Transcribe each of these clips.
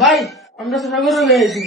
ভাই আমরা করে গেছি।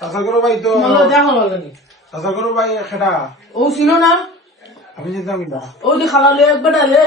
চাষা করো ভাই তো। তোমার দেখা ভালো নি চাষা করো ভাই খেটা। ও ছিল না? আমি চিন্তা না ও যে খালা লিয়ে একবার রে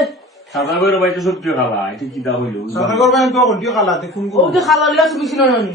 সাদা করে বাইতে সত্যি খালা এটা কি দা হইল? করো ভাই তো ঘন্টি খালা তে ফোন ও যে খালা লিয়ে তুমি ছিল না নি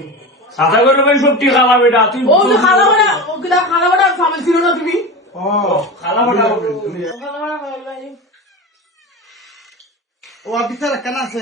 করে বাই সত্যি খালা বেটা তুই ও যে খালা বড়া ও কি খালা বড়া সামনে ছিল না তুমি? ও খালা বেটা খালা বড়া ভাই ও অফিসার কেন আছে?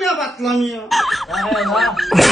哈哈哈哈哈！哈哈哈哈哈！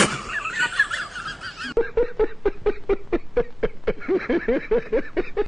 哈哈哈哈哈！